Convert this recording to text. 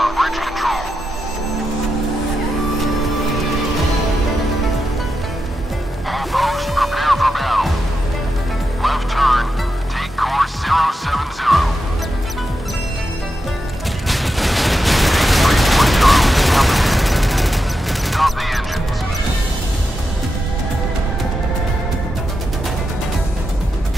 on bridge control.